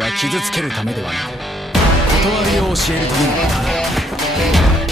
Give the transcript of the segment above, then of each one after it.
は傷つけるためではなく断りを教えるためのだ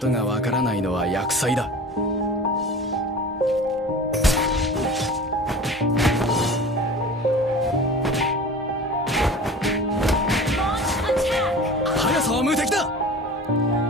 ことがわからないのは厄災だ速さは無敵だ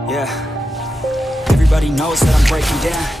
Yeah. Everybody knows that I'm breaking down.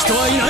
人はいない。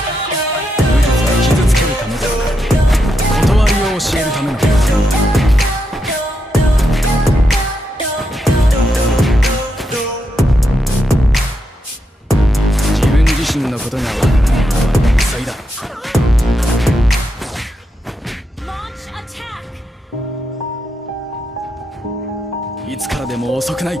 いつからでも遅くない。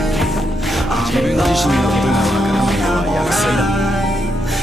自分自身のことがわからないのは厄災だ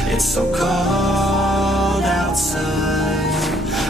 It's so cold outside.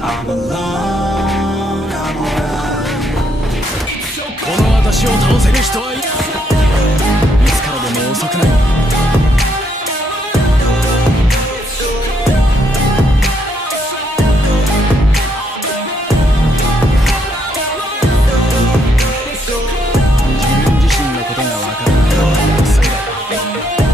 I'm alone, I'm alright. この私を倒せる人はいないいつからでも遅くない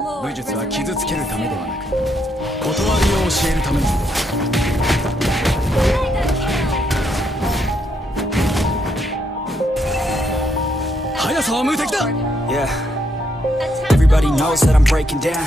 武術は傷つけるためではなく断りを教えるために Mega 速さは無敵だ Yeah. Everybody knows that I'm breaking down.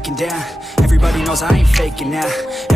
Breaking down. Everybody knows I ain't faking now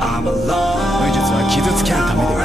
武術は傷つけるためでは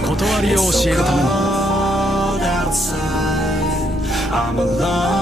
なく断りを教えるためのもの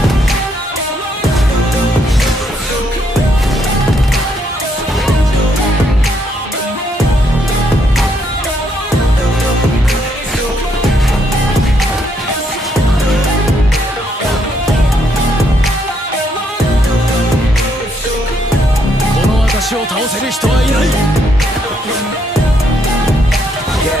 Yeah,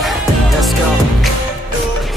let's go.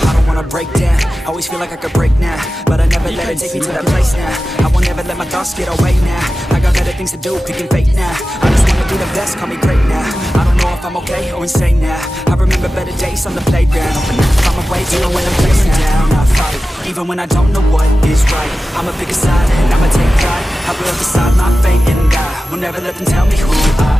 I don't wanna break down. Always feel like I could break now, but I never you let it take me to that place now. I won't ever let my thoughts get away now. I got better things to do, picking fate now. I just wanna be the best, call me great now. I don't know if I'm okay or insane now. I remember better days on the playground. Find my way even when I'm feeling down. I fight, even when I don't know what is right. I'ma pick a side, and I'ma take pride. I will decide my fate and die. Will never let them tell me who I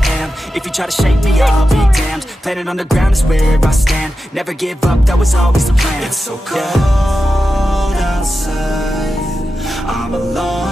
am. If you try to shake me, I'll be damned. Planet on the ground is where I stand. Never give up, that was always the plan. It's so cold outside. I'm alone.